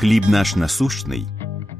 Хліб наш насущний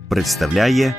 представляє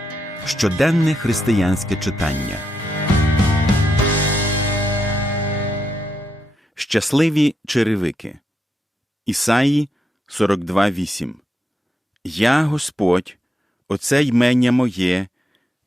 щоденне християнське читання. Щасливі черевики. Ісаї 42.8 Я Господь, оце ймення моє,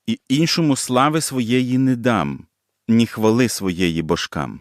і іншому слави своєї не дам, ні хвали своєї божкам.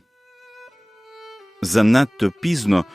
Занадто пізно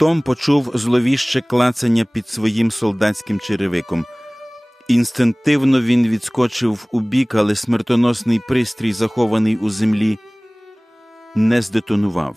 Том почув зловіще клацання під своїм солдатським черевиком. Інстинктивно він відскочив у бік, але смертоносний пристрій, захований у землі, не здетонував.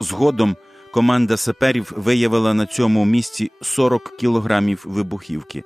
Згодом команда саперів виявила на цьому місці 40 кілограмів вибухівки.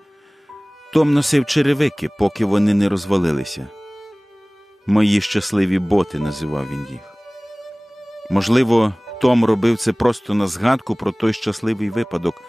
Том носив черевики, поки вони не розвалилися. Мої щасливі боти називав він їх. Можливо, Том робив це просто на згадку про той щасливий випадок,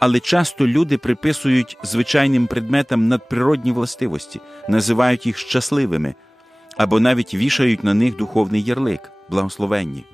але часто люди приписують звичайним предметам надприродні властивості, називають їх щасливими або навіть вішають на них духовний ярлик благословенні.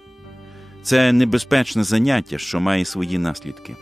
Це небезпечне заняття, що має свої наслідки.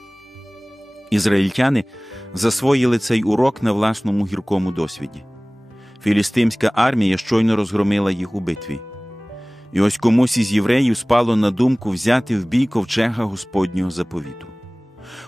Ізраїльтяни засвоїли цей урок на власному гіркому досвіді. Філістимська армія щойно розгромила їх у битві. І ось комусь із євреїв спало на думку взяти в бій ковчега Господнього заповіту.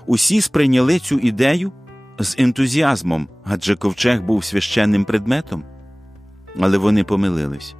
Усі сприйняли цю ідею з ентузіазмом, адже ковчег був священним предметом. Але вони помилились.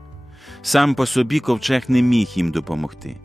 Сам по собі ковчег не міг їм допомогти.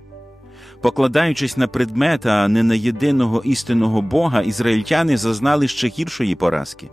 Покладаючись на предмет, а не на єдиного істинного Бога, ізраїльтяни зазнали ще гіршої поразки,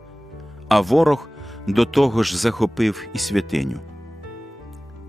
а ворог до того ж захопив і святиню.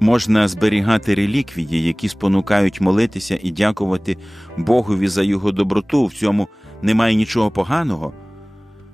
Можна зберігати реліквії, які спонукають молитися і дякувати Богові за його доброту, в цьому немає нічого поганого,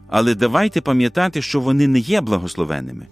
але давайте пам'ятати, що вони не є благословенними.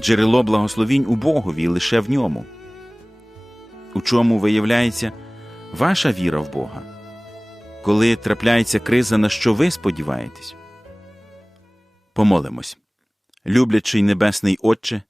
Джерело благословінь у Богові лише в ньому. У чому виявляється ваша віра в Бога? Коли трапляється криза, на що ви сподіваєтесь? Помолимось. Люблячий Небесний Отче,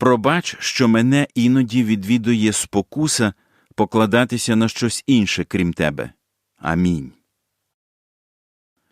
пробач, що мене іноді відвідує спокуса покладатися на щось інше, крім тебе. Амінь.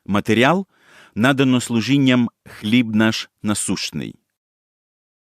Матеріал надано служінням хліб наш насущний.